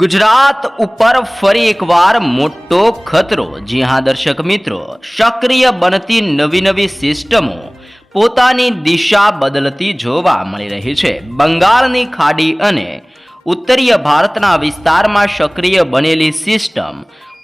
ગુજરાત ઉપર ફરી એકવાર મોટો ખતરો. જી હા, દર્શક મિત્રો, સક્રિય બનતી નવી નવી સિસ્ટમો પોતાની દિશા બદલતી જોવા મળી રહી છે. બંગાળની ખાડી અને ઉત્તરીય ભારતના વિસ્તારમાં સક્રિય બનેલી સિસ્ટમ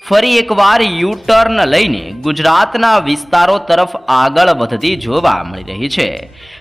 ફરી એકવાર યુ ટર્ન લઈને ગુજરાતના વિસ્તારો તરફ આગળ વધતી જોવા મળી રહી છે.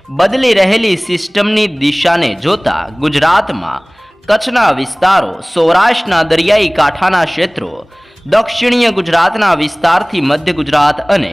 બદલી રહેલી સિસ્ટમની દિશાને જોતા ગુજરાતમાં કચ્છના વિસ્તારો, સૌરાષ્ટ્રના દરિયાઈ કાંઠાના ક્ષેત્રો, દક્ષિણીય ગુજરાતના વિસ્તારથી મધ્ય ગુજરાત અને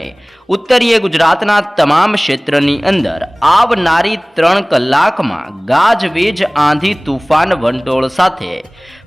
ઉત્તરીય ગુજરાતના તમામ ક્ષેત્રની અંદર આવનારી ત્રણ કલાકમાં ગાજવીજ આંધી, તુફાન, વંટોળ સાથે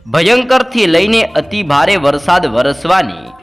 ભયંકરથી લઈને અતિ ભારે વરસાદ વરસવાની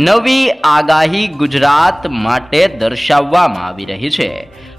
નવી આગાહી ગુજરાત માટે દર્શાવવામાં આવી રહી છે.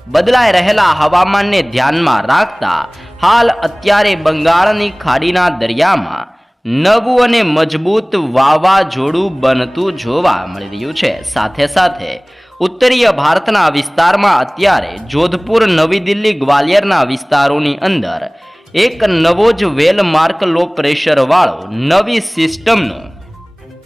બદલાઈ રહેલા હવામાનને ધ્યાનમાં રાખતા હાલ અત્યારે બંગાળની ખાડીના દરિયામાં નવું અને મજબૂત વાવાઝોડું બનતું જોવા મળી રહ્યું છે. સાથે સાથે ઉત્તરીય ભારતના વિસ્તારમાં અત્યારે જોધપુર નવી દિલ્હી ગ્વાલિયરના વિસ્તારોની અંદર એક નવો જ વેલ લો પ્રેશરવાળો નવી સિસ્ટમનો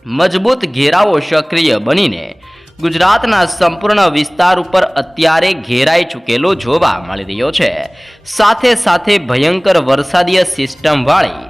મજબૂત ઘેરાવો સક્રિય બનીને ગુજરાતના સંપૂર્ણ વિસ્તાર ઉપર અત્યારે ઘેરાઈ ચૂકેલો જોવા મળી રહ્યો છે. સાથે સાથે ભયંકર વરસાદીય સિસ્ટમવાળી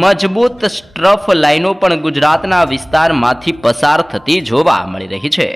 મજબૂત સ્ટ્રફ લાઈનો પણ ગુજરાતના વિસ્તારમાંથી પસાર થતી જોવા મળી રહી છે.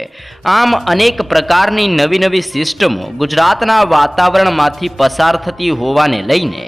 આમ અનેક પ્રકારની નવી નવી સિસ્ટમો ગુજરાતના વાતાવરણમાંથી પસાર થતી હોવાને લઈને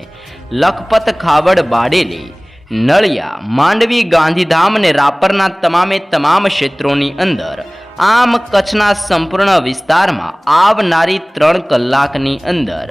લખપત ખાવડ બાડેલી, નળિયા, માંડવી, ગાંધીધામ અને રાપરના તમામે તમામ ક્ષેત્રોની અંદર આમ કચ્છના સંપૂર્ણ વિસ્તારમાં આવનારી ત્રણ કલાકની અંદર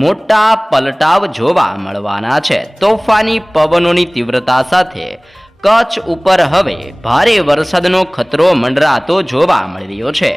મોટા પલટાવ જોવા મળવાના છે. તોફાની પવનોની તીવ્રતા સાથે કચ્છ ઉપર હવે ભારે વરસાદનો ખતરો મંડરાતો જોવા મળી રહ્યો છે.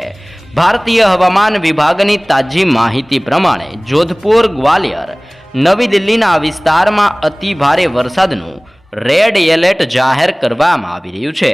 ભારતીય હવામાન વિભાગની તાજી માહિતી પ્રમાણે જોધપુર ગ્વાલિયર, નવી દિલ્હીના વિસ્તારમાં અતિ ભારે વરસાદનું રેડ એલર્ટ જાહેર કરવામાં આવી રહ્યું છે.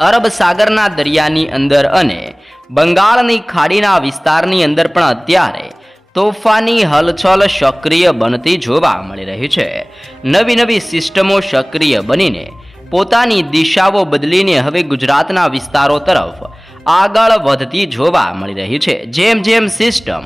અરબ સાગરના દરિયાની અંદર અને બંગાળની ખાડીના વિસ્તારની અંદર પણ અત્યારે તોફાની હલચલ સક્રિય બનતી જોવા મળી રહી છે. નવી નવી સિસ્ટમો સક્રિય બનીને પોતાની દિશાઓ બદલીને હવે ગુજરાતના વિસ્તારો તરફ આગળ વધતી જોવા મળી રહી છે. જેમ જેમ સિસ્ટમ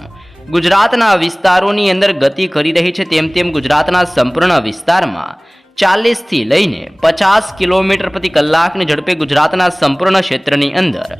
ગુજરાતના વિસ્તારોની અંદર ગતિ કરી રહી છે, તેમ તેમ ગુજરાતના સંપૂર્ણ વિસ્તારમાં ચાલીસથી લઈને પચાસ કિલોમીટર પ્રતિ કલાકની ઝડપે ગુજરાતના સંપૂર્ણ ક્ષેત્રની અંદર.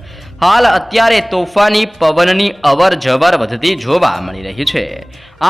હાલ અત્યારે તોફાની પવનની અવર જવર વધતી જોવા મળી રહી છે.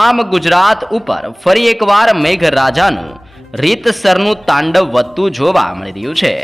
આમ ગુજરાત ઉપર ફરી એકવાર મેઘરાજાનું રીતસરનું તાંડવ વધતું જોવા મળી રહ્યું છે.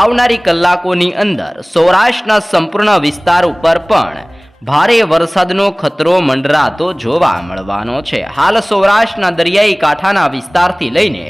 આવનારી કલાકોની અંદર સૌરાષ્ટ્રના સંપૂર્ણ વિસ્તાર ઉપર પણ ભારે વરસાદનો ખતરો મંડરાતો જોવા મળવાનો છે. હાલ સૌરાષ્ટ્રના દરિયાઈ કાંઠાના વિસ્તારથી લઈને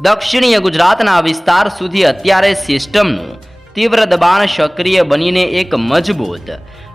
દક્ષિણીય ગુજરાતના વિસ્તાર સુધી અત્યારે સિસ્ટમનું તીવ્ર દબાણ સક્રિય બનીને એક મજબૂત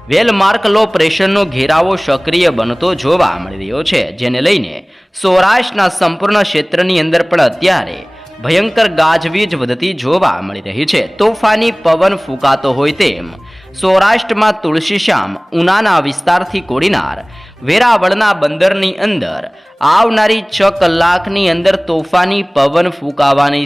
વેલમાર્ક લો પ્રેશરનો ઘેરાવો સક્રિય બનતો જોવા મળી રહ્યો છે, જેને લઈને સૌરાષ્ટ્રના સંપૂર્ણ ક્ષેત્રની અંદર પણ અત્યારે ભયંકર ગાજવીજ વધતી જોવા મળી રહી છે. તોફાની પવન ફૂંકાતો હોય તેમ. સૌરાષ્ટ્રમાં તુલસીશ્યામ ઉનાના વિસ્તારથી કોડીનાર. વેરાવળના બંદરની અંદર. આવનારી છ કલાકની અંદર તોફાની પવન ફૂંકાવાની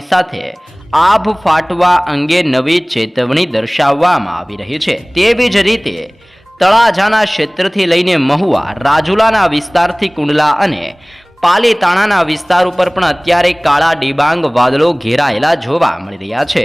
સાથે આભ ફાટવા અંગે નવી ચેતવણી દર્શાવવામાં આવી રહી છે. તેવી જ રીતે તળાજાના ક્ષેત્રથી લઈને મહુવા, રાજુલાના વિસ્તારથી કુંડલા અને પાલીતાણાના વિસ્તાર ઉપર પણ અત્યારે કાળા ડિબાંગ વાદળો ઘેરાયેલા જોવા મળી રહ્યા છે.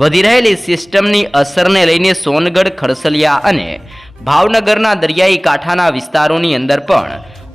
વધી રહેલી સિસ્ટમની અસરને લઈને સોનગઢ, ખડસલિયા અને ભાવનગરના દરિયાઈ કાંઠાના વિસ્તારોની અંદર પણ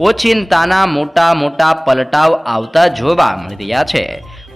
ઓચિંતાના મોટા મોટા પલટાવ આવતા જોવા મળી રહ્યા છે.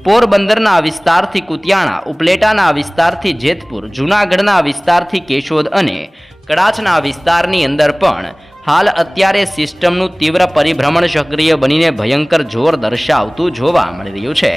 પોરબંદરના વિસ્તારથી કુતિયાણા, ઉપલેટાના વિસ્તારથી જેતપુર, જૂનાગઢના વિસ્તારથી કેશોદ અને કડાચના વિસ્તારની અંદર પણ હાલ અત્યારે સિસ્ટમનું તીવ્ર પરિભ્રમણ સક્રિય બનીને ભયંકર જોર દર્શાવતું જોવા મળી રહ્યું છે.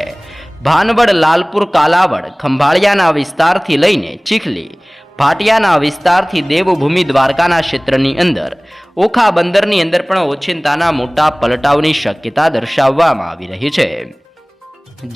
ભાનવડ, લાલપુર, કાલાવડ, ખંભાળિયાના વિસ્તારથી લઈને ચીખલી, ભાટિયાના વિસ્તારથી દેવભૂમિ દ્વારકાના ક્ષેત્રની અંદર, ઓખા બંદરની અંદર પણ ઓચિંતાના મોટા પલટાવની શક્યતા દર્શાવવામાં આવી રહી છે.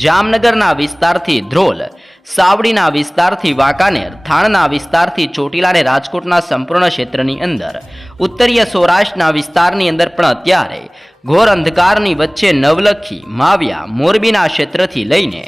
જામનગરના વિસ્તારથી ધ્રોલ સાવડીના વિસ્તારથી વાંકાનેર, થાણના વિસ્તારથી ચોટીલા અને રાજકોટના સંપૂર્ણ ક્ષેત્રની અંદર. ઉત્તરીય સૌરાષ્ટ્રના વિસ્તારની અંદર પણ અત્યારે ઘોર અંધકારની વચ્ચે નવલખી, માવ્યા, મોરબીના ક્ષેત્રથી લઈને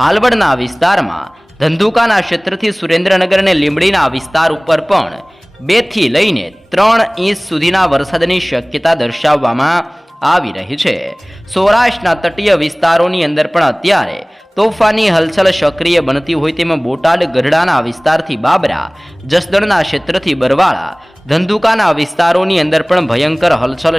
હાલવડના વિસ્તારમાં, ધંધુકાના ક્ષેત્રથી સુરેન્દ્રનગર અને લીંબડીના વિસ્તાર ઉપર પણ બેથી લઈને ત્રણ ઇંચ સુધીના વરસાદની શક્યતા દર્શાવવામાં આવી રહી છે. સૌરાષ્ટ્રના તટીય વિસ્તારોની અંદર પણ અત્યારે તોફાની હલચલ સક્રિય બનતી હોય તેમાં બોટાદ, ગઢડાના વિસ્તારથી બાબરા, જસદણના ક્ષેત્રથી બરવાળા, ધંધુકાના વિસ્તારોની અંદર પણ ભયંકર હલચલ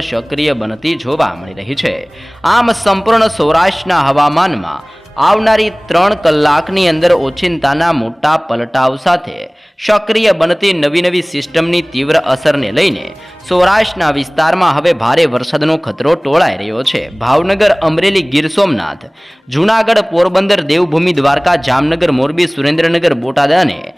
સક્રિય બનતી જોવા મળી રહી છે. આમ સંપૂર્ણ સૌરાષ્ટ્રના હવામાનમાં આવનારી ત્રણ કલાકની અંદર ઓચિંતાના મોટા પલટાવ સાથે સક્રિય બનતી નવી નવી સિસ્ટમની તીવ્ર અસરને લઈને સૌરાષ્ટ્રના વિસ્તારમાં હવે ભારે વરસાદનો ખતરો ટોળાઈ રહ્યો છે. ભાવનગર, અમરેલી, ગીર સોમનાથ, જૂનાગઢ, પોરબંદર, દેવભૂમિ, દ્વારકા, જામનગર, મોરબી, સુરેન્દ્રનગર, બોટાદ અને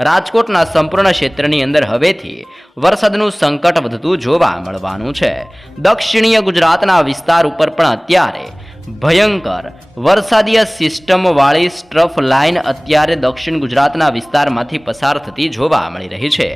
રાજકોટના સંપૂર્ણ ક્ષેત્રની અંદર હવેથી વરસાદનું સંકટ વધતું જોવા મળવાનું છે. દક્ષિણીય ગુજરાતના વિસ્તાર ઉપર પણ અત્યારે ભયંકર. વરસાદીય સિસ્ટમવાળી સ્ટ્રફ લાઇન અત્યારે દક્ષિણ ગુજરાતના વિસ્તારમાંથી પસાર થતી જોવા મળી રહી છે.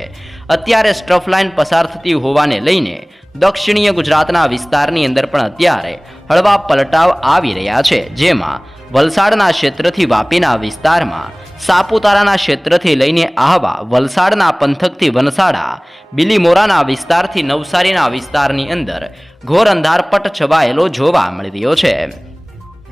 અત્યારે સ્ટ્રફ લાઇન પસાર થતી હોવાને લઈને દક્ષિણીય ગુજરાતના વિસ્તારની અંદર પણ અત્યારે હળવા પલટાવ આવી રહ્યા છે, જેમાં વલસાડના ક્ષેત્રથી વાપીના વિસ્તારમાં, સાપુતારાના ક્ષેત્રથી લઈને આહવા વલસાડના પંથકથી વનસાડા, બિલીમોરાના વિસ્તારથી નવસારીના વિસ્તારની અંદર ઘોર અંધારપટ છવાયેલો જોવા મળી રહ્યો છે.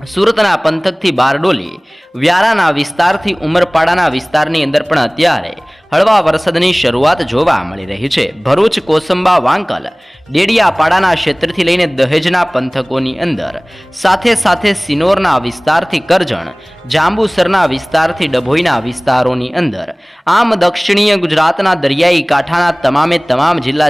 સુરતના પંથકથી બારડોલી, વ્યારાના વિસ્તારથી ઉમરપાડાના વિસ્તારની અંદર પણ અત્યારે હળવા વરસાદની શરૂઆત જોવા મળી રહી છે. ભરૂચ, કોસંબા, વાંકલ, ડેડિયાપાડાના ક્ષેત્રથી લઈને દહેજના પંથકોની અંદર. સાથે સાથે સિનોરના વિસ્તારથી કરજણ, જાંબુસરના વિસ્તારથી ડભોઈના વિસ્તારોની અંદર. આમ દક્ષિણીય ગુજરાતના દરિયાઈ કાંઠાના તમામે તમામ જિલ્લા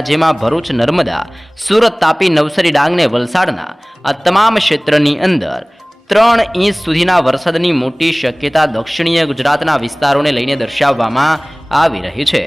જેમાં ભરૂચ, નર્મદા, સુરત તાપી, નવસારી, ડાંગને, વલસાડના આ તમામ ક્ષેત્રની અંદર ત્રણ ઇંચ સુધીના વરસાદની મોટી શક્યતા દક્ષિણીય ગુજરાતના વિસ્તારોને લઈને દર્શાવવામાં આવી રહી છે.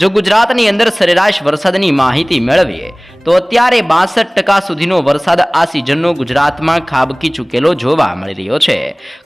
જો ગુજરાતની અંદર સરેરાશ વરસાદની માહિતી મેળવીએ, તો અત્યારે બાસઠ ટકા સુધીનો વરસાદ આ સિઝનનો ગુજરાતમાં ખાબકી ચૂકેલો જોવા મળી રહ્યો છે.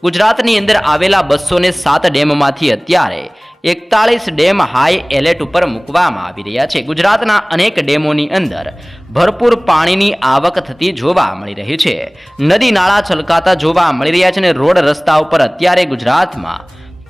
ગુજરાતની અંદર આવેલા બસો ને સાત ડેમમાંથી અત્યારે એકતાળીસ ડેમ હાઈ એલર્ટ ઉપર મૂકવામાં આવી રહ્યા છે. ગુજરાતના અનેક ડેમોની અંદર ભરપૂર પાણીની આવક થતી જોવા મળી રહી છે. નદી નાળા છલકાતા જોવા મળી રહ્યા છે અને રોડ રસ્તા ઉપર અત્યારે ગુજરાતમાં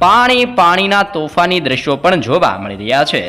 પાણી પાણીના તોફાની દ્રશ્યો પણ જોવા મળી રહ્યા છે.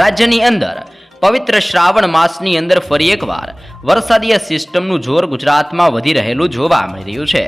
રાજ્યની અંદર પવિત્ર શ્રાવણ માસની અંદર ફરી એકવાર વરસાદીય સિસ્ટમનું જોર ગુજરાતમાં વધી રહેલું જોવા મળી રહ્યું છે.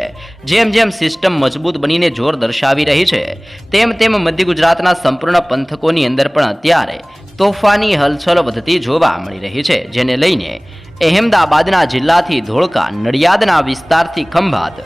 જેમ જેમ સિસ્ટમ મજબૂત બનીને જોર દર્શાવી રહી છે, તેમ તેમ મધ્ય ગુજરાતના સંપૂર્ણ પંથકોની અંદર પણ અત્યારે તોફાની હલચલ વધતી જોવા મળી રહી છે, જેને લઈને અહેમદાબાદના જિલ્લાથી ધોળકા, નડિયાદના વિસ્તારથી ખંભાત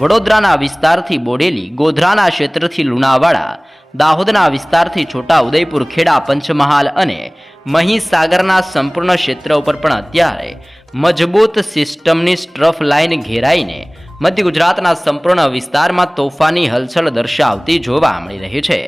વડોદરાના વિસ્તારથી બોડેલી, ગોધરાના ક્ષેત્રથી લુણાવાડા, દાહોદના વિસ્તારથી છોટા ઉદયપુર, ખેડા, પંચમહાલ અને મહીસાગરના સંપૂર્ણ ક્ષેત્ર ઉપર પણ અત્યારે મજબૂત સિસ્ટમની સ્ટ્રફ લાઇન ઘેરાઈને મધ્ય ગુજરાતના સંપૂર્ણ વિસ્તારમાં તોફાની હલચલ દર્શાવતી જોવા મળી રહી છે.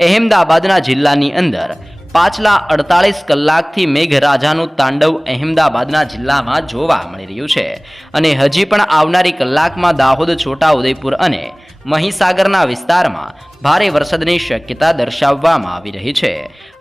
અહેમદાબાદના જિલ્લાની અંદર પાછલા અડતાલીસ કલાકથી મેઘરાજાનું તાંડવ અહેમદાબાદના જિલ્લામાં જોવા મળી રહ્યું છે. અને હજી પણ આવનારી કલાકમાં દાહોદ છોટા ઉદયપુર અને મહીસાગરના વિસ્તારમાં ભારે વરસાદની શક્યતા દર્શાવવામાં આવી રહી છે.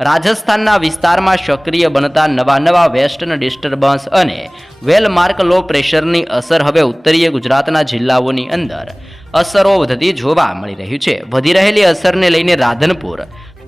રાજસ્થાનના વિસ્તારમાં સક્રિય બનતા નવા નવા વેસ્ટર્ન ડિસ્ટર્બન્સ અને વેલમાર્ક લો પ્રેશરની અસર હવે ઉત્તરીય ગુજરાતના જિલ્લાઓની અંદર અસરો વધતી જોવા મળી રહી છે. વધી રહેલી અસરને લઈને રાધનપુર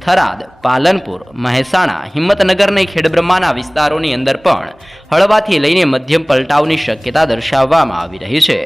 થરાદ, પાલનપુર, મહેસાણા, હિંમતનગરને ખેડબ્રહ્માના વિસ્તારોની અંદર પણ હળવાથી લઈને મધ્યમ પલટાવની શક્યતા દર્શાવવામાં આવી રહી છે.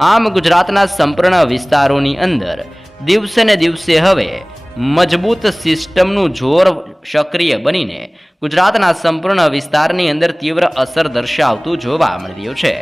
આમ ગુજરાતના સંપૂર્ણ વિસ્તારોની અંદર દિવસે ને દિવસે હવે મજબૂત સિસ્ટમનું જોર સક્રિય બનીને ગુજરાતના સંપૂર્ણ વિસ્તારની અંદર તીવ્ર અસર દર્શાવતું જોવા મળી રહ્યું છે.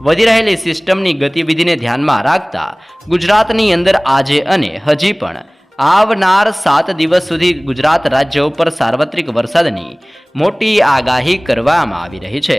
વધી રહેલી સિસ્ટમની ગતિવિધિને ધ્યાનમાં રાખતા ગુજરાતની અંદર આજે અને હજી પણ આવનાર સાત દિવસ સુધી ગુજરાત રાજ્ય ઉપર સાર્વત્રિક વરસાદની મોટી આગાહી કરવામાં આવી રહી છે.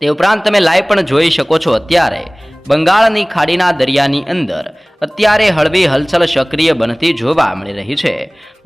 તે ઉપરાંત તમે લાઈવ પણ જોઈ શકો છો અત્યારે. બંગાળની ખાડીના દરિયાની અંદર. અત્યારે હળવી હલચલ સક્રિય બનતી જોવા મળી રહી છે.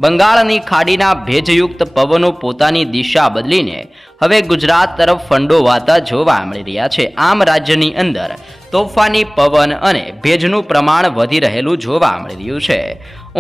બંગાળની ખાડીના ભેજયુક્ત પવનો પોતાની દિશા બદલીને હવે ગુજરાત તરફ ફંડોવાતા જોવા મળી રહ્યા છે. આમ રાજ્યની અંદર તોફાની પવન અને ભેજનું પ્રમાણ વધી રહેલું જોવા મળી રહ્યું છે.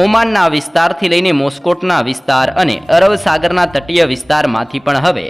ઓમાનના વિસ્તારથી લઈને મોસ્કોટના વિસ્તાર અને અરબ સાગરના તટીય વિસ્તારમાંથી પણ હવે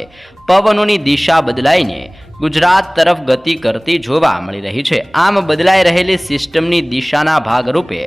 પવનોની દિશા બદલાઈને ગુજરાત તરફ ગતિ કરતી જોવા મળી રહી છે. આમ બદલાઈ રહેલી સિસ્ટમની દિશાના ભાગરૂપે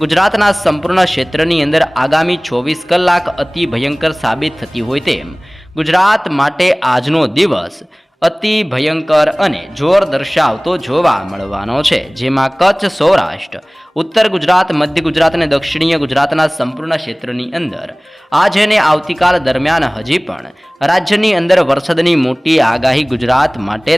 ગુજરાતના સંપૂર્ણ ક્ષેત્રની અંદર આગામી ચોવીસ કલાક અતિ ભયંકર સાબિત થતી હોય તેમ ગુજરાત માટે આજનો દિવસ અતિ ભયંકર અને જોર દર્શાવતો જોવા મળવાનો છે. જેમાં કચ્છ, સૌરાષ્ટ્ર, ઉત્તર ગુજરાત, મધ્ય ગુજરાત અને દક્ષિણીય ગુજરાતના સંપૂર્ણ ક્ષેત્રની અંદર આજે અને આવતીકાલ દરમિયાન હજી પણ રાજ્યની અંદર વરસાદની મોટી આગાહી ગુજરાત માટે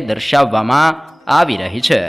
દર્શાવવામાં આવી રહી છે.